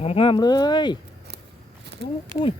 งามๆเลยอุ้ย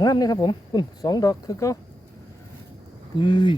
งามเลยครับผมคุณสองดอกคือก็อุ้ย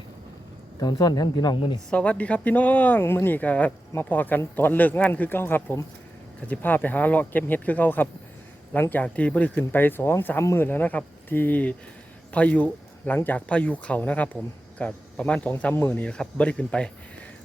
ตอนซ่อนแทนพี่น้องมือนี่สวัสดีครับพี่น้องมือนี่ก็มาพอกันตอนเลิกงานคือเก้าครับ ผมกจะพาไปหาเลาะเก็บเห็ดคือเก้าครับ หลังจากที่บริขึ้นไปสองสามหมื่นแล้วนะครับ ที่พายุหลังจากพายุเขานะครับ ผมกับประมาณสองสามหมื่นนี่นะครับบริขึ้นไป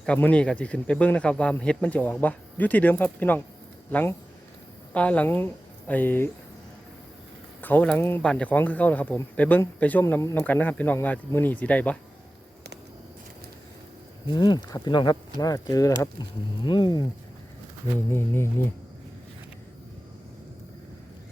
กับมือนี้ก็จะขึ้นไปเบิ้งนะครับว่าเห็ดมันจะออกบ่อยู่ที่เดิมครับพี่น้องหลังป้าหลังไอเขาหลังบ้านเจ้าของคือเขาแหละครับผมไปเบิ้งไปชมน้ำน้ำกันนะครับพี่น้องว่ามือนี้สิได้บ่อืมครับพี่น้องครับมาเจอแล้วครับอื้อหือนี่นี่นี่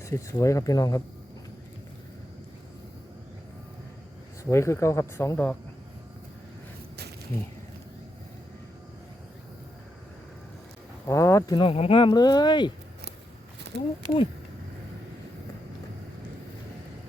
นี่สวยครับพี่น้องครับ สวยคือเก้าครับสองดอก อ๋อพี่น้องงามๆเลยอุ้ย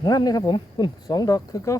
งามเลยครับผมคุณสองดอกคือก็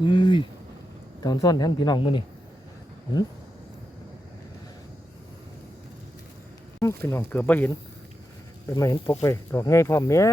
อุ้ยตอนซ่อนแทนพี่น้องมือนี่หืมพี่น้องเกือบไม่เห็นไปไม่เห็นปกไปดอกไงพร้อมเนี้ย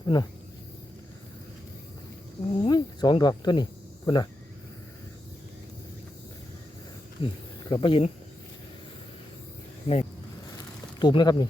พุ่นน่ะอุ้ยสองดอกตัวนี้พุ่นน่ะเกือบไม่เห็น ตุ่มนะครับนี่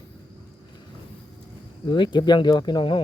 เอ้ยเก็บอย่างเดียวพี่น้องเฮา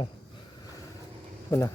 คนน่ะ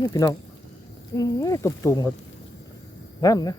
นี่พี่น้องนี่ตุ่มตุ่มครับงามนะ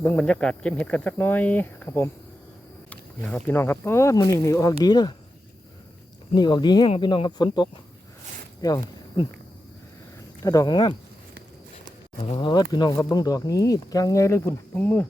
เบิ่งบรรยากาศเก็บเห็ดกันสักหน้อยครับผมนี่ครับพี่น้องครับเออมือนี้นี่ออกดีเลยนี่ออกดีแห้งครับพี่น้องครับฝนตกเดี๋ยว ถ้าดอกงามเออพี่น้องครับเบิ่งดอกนี้ยางไงเลยพุ่นเบิ่งมือ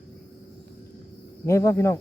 ไงวะพี่น้อง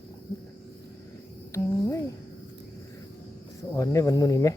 อ้ยสอนในวันมือนี้ไหม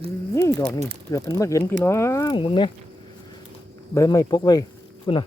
อื้อดอกนี้เกือบมันมาเห็นพี่น้องมึงเนี่ยใบไม้ปกไว้พุ่นน่ะ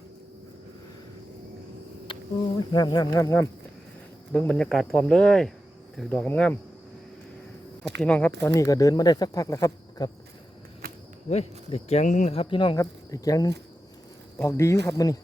โอ้ยงามงามงามงามเบิ่งบรรยากาศพร้อมเลยถือดอกงามครับพี่น้องครับตอนนี้ก็เดินมาได้สักพักแล้วครับกับ เว้ยเด็กแกงหนึงนะครับพี่น้องครับเด็กแกงหนึงออกดีอยู่ครับมันนี่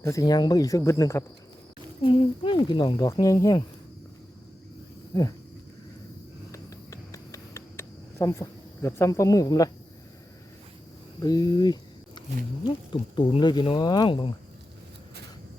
เดี๋ยวสิยังเบิ่งอีกสักบึดหนึ่งครับอืมพี่น้องดอกแห้งๆเนี่ยซ้ำฟ้าเกือบซ้ำฟ้ามือผมละบื้ออืมตุ่มๆเลยพี่น้องบัง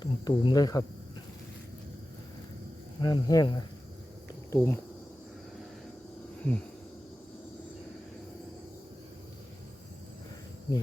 ตุ่มๆเลยครับน้ำแห้งนะตุ่มๆอืม นี่ก็